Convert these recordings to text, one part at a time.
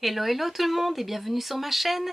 Hello hello tout le monde et bienvenue sur ma chaîne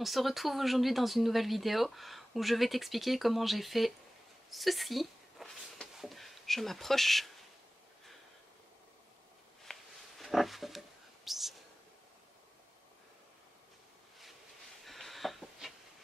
On se retrouve aujourd'hui dans une nouvelle vidéo où je vais t'expliquer comment j'ai fait ceci. Je m'approche.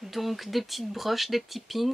Donc des petites broches, des petits pins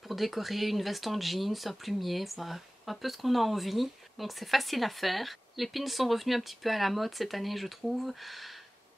pour décorer une veste en jeans, un plumier, enfin un peu ce qu'on a envie. Donc c'est facile à faire. Les pins sont revenus un petit peu à la mode cette année je trouve.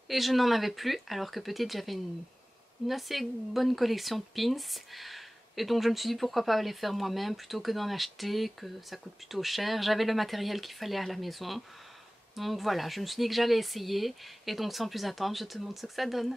Et je n'en avais plus alors que petite j'avais une, assez bonne collection de pins. Et donc je me suis dit pourquoi pas les faire moi-même plutôt que d'en acheter, que ça coûte plutôt cher. J'avais le matériel qu'il fallait à la maison. Donc voilà, je me suis dit que j'allais essayer. Et donc sans plus attendre, je te montre ce que ça donne.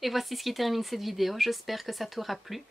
Et voici ce qui termine cette vidéo, j'espère que ça t'aura plu.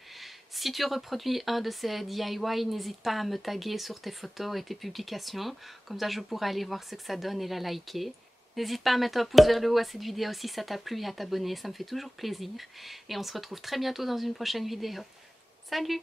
Si tu reproduis un de ces DIY, n'hésite pas à me taguer sur tes photos et tes publications, comme ça je pourrai aller voir ce que ça donne et la liker. N'hésite pas à mettre un pouce vers le haut à cette vidéo si ça t'a plu et à t'abonner, ça me fait toujours plaisir. Et on se retrouve très bientôt dans une prochaine vidéo. Salut